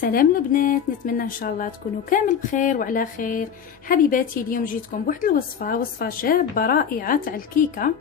سلام البنات نتمنى إن شاء الله تكونوا كامل بخير وعلى خير. حبيباتي اليوم جيتكم بواحد الوصفة وصفة شابة رائعة تاع الكيكة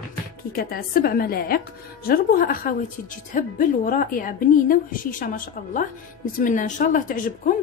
كيكة تاع سبع ملاعق. جربوها أخواتي تجي تهبل ورائعه بنينة وهشيشه ما شاء الله. نتمنى إن شاء الله تعجبكم.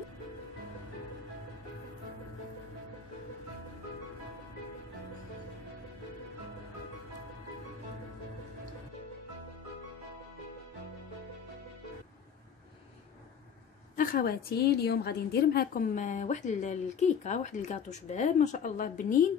اخواتي اليوم غادي ندير معكم واحد الكيكة واحد الكاطو شباب ما شاء الله بنين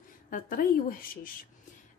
طري وهشيش.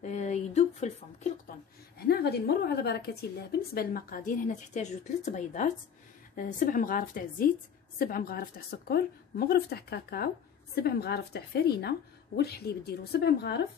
آه، يذوب في الفم كي القطن هنا غادي نمروا على بركة الله. بالنسبة للمقادير هنا تحتاجوا ثلاث بيضات آه، سبع مغارف تاع الزيت سبع مغارف تاع سكر مغرف تاع كاكاو سبع مغارف تاع فرينه والحليب ديروا سبع مغارف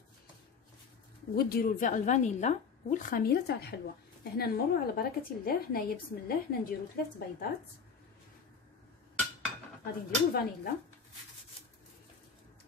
وديروا الفانيلا والخميرة تاع الحلوى. هنا نمروا على بركة الله. هنايا بسم الله هنا نديروا ثلاث بيضات. غادي نديرو الفانيلا.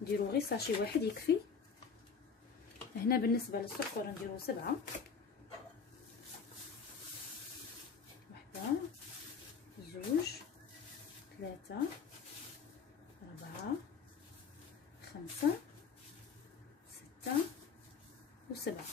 نديرو غير ساشي واحد يكفي. هنا بالنسبة للسكر نديرو سبعة. واحدة زوج ثلاثة أربعة خمسة ستة وسبعة.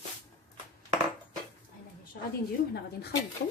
هنا غادي نديرو؟ هنا غادي نخلطو.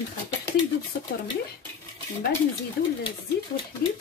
نخلطو حتى يذوب السكر مليح. من بعد نزيدو الزيت والحليب.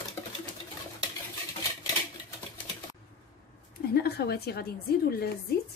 هنا أخواتي غادي نزيدو الزيت.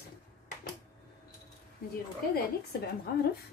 نديرو كذلك سبع مغارف.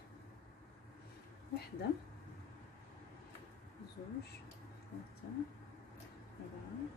واحدة زوج ثلاثة أربعة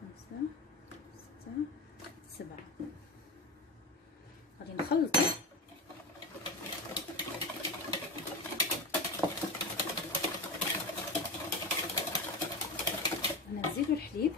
خمسة ستة سبعة. غادي نخلطو نزيدو الحليب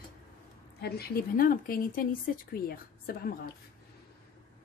هاد الحليب هنا راه كاينين تاني ست كويير سبع مغارف.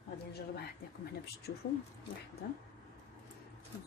غادي نجربها حداكم هنا باش تشوفوا. واحدة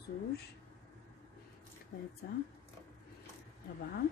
زوج ثلاثة أربعة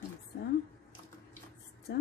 خمسة ستة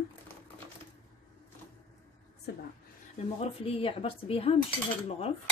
سبعة. المغرف اللي عبرت بها ماشي هاد المغرف.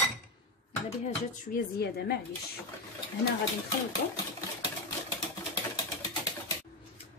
أنا بها جات شوية زيادة معليش. هنا غادي نخلطو.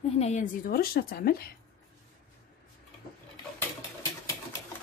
هنايا نزيدو رشة تاع ملح.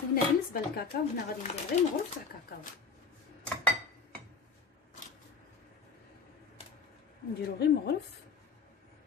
هنا بالنسبة للكاكاو هنا غادي ندير غير مغرف تاع كاكاو نديرو غير مغرف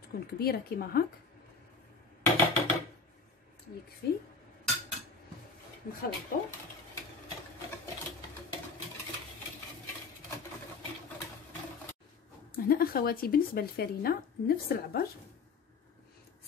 تكون كبيرة كيما هاك. يكفي. نخلطو. هنا أخواتي بالنسبة للفرينة نفس العبر.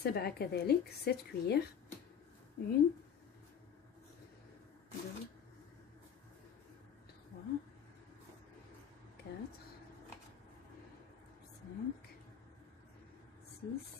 سبعة كذلك. sept cuillères un deux trois quatre cinq six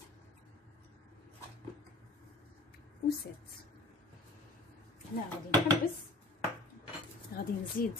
و sept هنا غادي نحبس غادي نزيد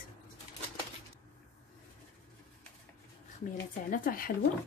الخميره تاعنا تاع الحلوى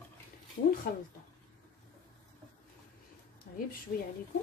ونخلطو غير بشويه عليكم.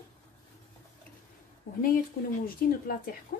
وهنايا تكونوا موجدين البلا تاعكم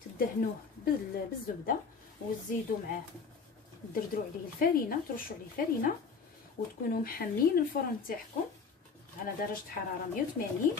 تدهنوه بالزبدة وتزيدوا معاه. دردروا عليه الفرينة ترشوا عليه فرينه وتكونوا محمين الفرن تاعكم على درجة حرارة 180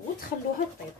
وتخلوها طيب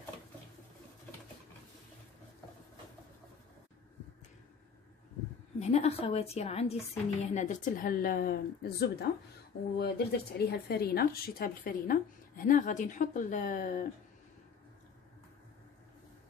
هنا أخواتي راه عندي الصينيه هنا درت لها الزبدة. ودردرت عليها الفرينة رشيتها بالفرينة. هنا غادي نحط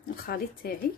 الخليط تاعي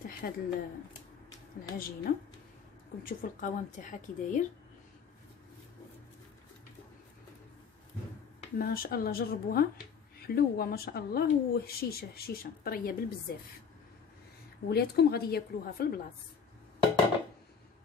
تاع هاد العجينة. راكم تشوفوا القوام تاعها كي داير. ما شاء الله جربوها. حلوة ما شاء الله وهشيشة هشيشة طرية بالبزاف. ولادكم غادي ياكلوها في البلاص.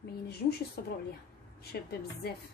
ما ينجموش يصبروا عليها. شابة بزاف.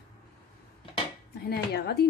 هنايا غادي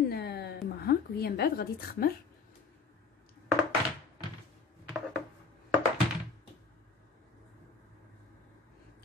كما هاك وهي من بعد غادي تخمر.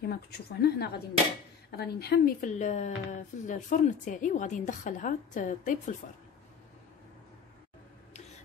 كما كتشوفوا هنا هنا غادي راني نحمي في في الفرن تاعي وغادي ندخلها تطيب في الفرن.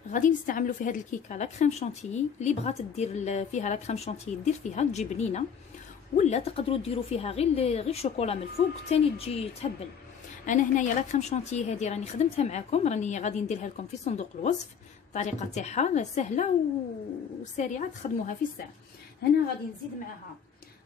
غادي نستعملوا في هذه الكيكة la crème chantilly اللي بغات دير فيها la crème chantilly دير فيها تجي بنينه ولا تقدروا ديروا فيها غير غير شوكولا من الفوق ثاني تجي تهبل. أنا هنايا la crème chantilly هذه راني خدمتها معكم راني غادي نديرها لكم في صندوق الوصف. الطريقة تاعها سهلة وسريعة تخدموها في الساعة. هنا غادي نزيد معاها.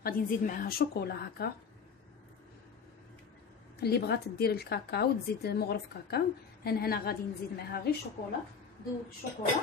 غادي نزيد معاها شوكولا هكا. اللي بغات دير الكاكاو تزيد مغرف كاكاو. أنا هنا غادي نزيد معاها غير شوكولا. ذوبت الشوكولا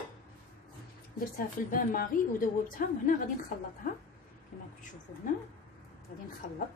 درتها في البان ماغي وذوبتها وهنا غادي نخلطها. كما كتشوفوا هنا. غادي نخلط.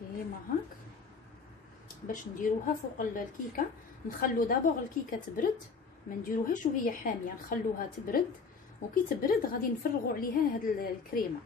كيما هاك باش نديروها فوق الكيكة. نخلو دابور الكيكة تبرد ما نديروهاش وهي حامية نخلوها تبرد. وكي تبرد غادي نفرغوا عليها هاد الكريمة.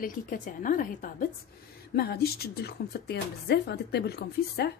الكيكة تاعنا راهي طابت. ما غاديش تشد لكم في الطياب بزاف غادي طيب لكم في الساع.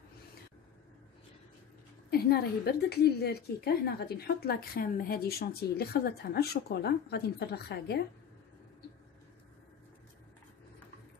هنا راهي بردت لي الكيكة. هنا غادي نحط لا كريم هذه شونتي اللي خلطتها مع الشوكولا. غادي نفرغها كاع.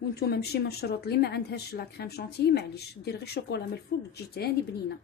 وأنتم ماشي من الشروط اللي ما عندهاش لا كريم شونتي معليش. دير غير شوكولا من الفوق تجي تاني بنينة.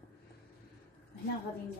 هنا غادي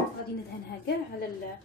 غادي ندهنها كاع على ال...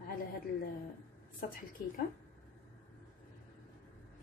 على هذا سطح الكيكة.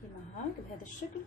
كيما هاك بهذا الشكل.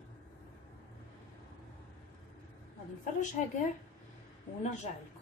غادي نفرشها كاع ونرجع لكم.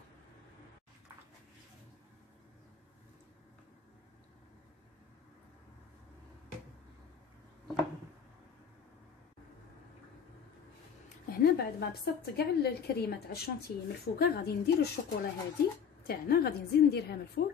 هنا بعد ما بسطت كاع الكريمة تاع الشونتيي من الفوق غادي ندير الشوكولا هذه تاعنا غادي نزيد نديرها من الفوق.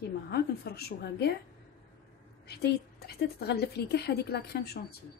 كيما هاك نفرشوها كاع حتى حتى تتغلف لي كاع هذيك لا كريم شونتي.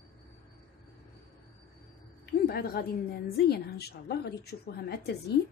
ومن بعد غادي نزينها إن شاء الله غادي تشوفوها مع التزيين.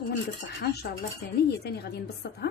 ونقطعها إن شاء الله ثاني هي ثاني غادي نبسطها.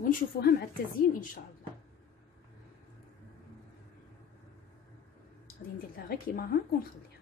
ونشوفوها مع التزيين إن شاء الله. غادي ندير لها غير كيما هاك ونخليها.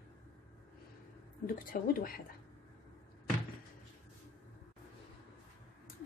دوك تهود وحدها.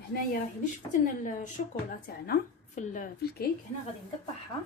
هنايا راهي نشفت لنا الشوكولا تاعنا في في الكيك؟ هنا غادي نقطعها.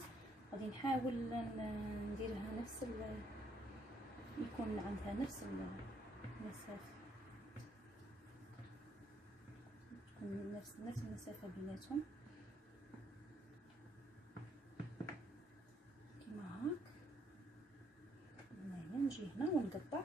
غادي نحاول نديرها نفس يكون عندها نفس المسافه نفس نفس المسافة بيناتهم. كيما هاك. هنايا نجي هنا ونقطع.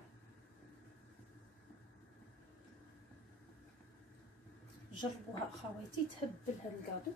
جربوها أخواتي تهبل هذا الكادو.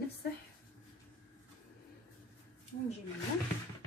نفسح ونجي من هنا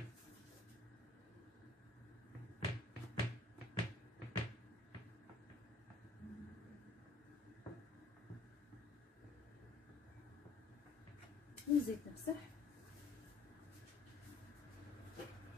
نزيد نمسح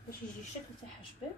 باش يجي الشكل تاعها شباب.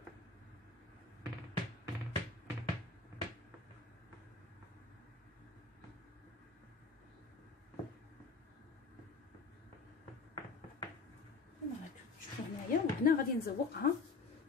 هنايا وهنا غادي نزوقها.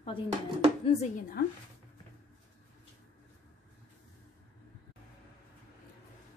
غادي نزينها.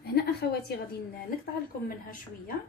هنا أخواتي غادي نقطع لكم منها شوية.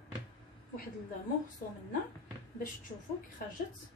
واحد المغصو منا باش تشوفوا كي خرجت.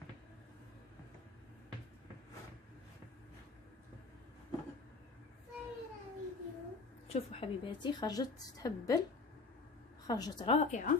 شوفوا حبيباتي خرجت تهبل خرجت رائعة.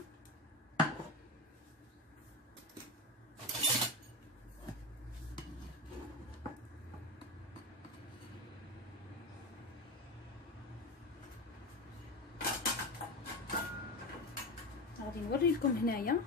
غادي نوري لكم هنايا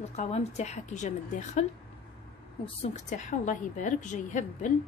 القوام تاعها كي جا من الداخل والسمك تاعها الله يبارك جاي يهبل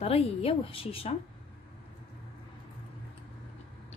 طريه وهشيشه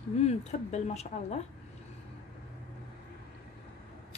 امم تهبل ما شاء الله.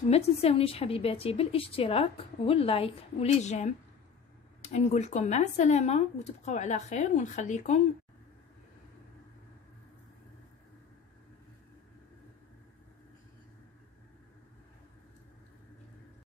ما تنساونيش حبيباتي بالاشتراك وال like و les j'aime نقول لكم مع السلامة وتبقوا على خير ونخليكم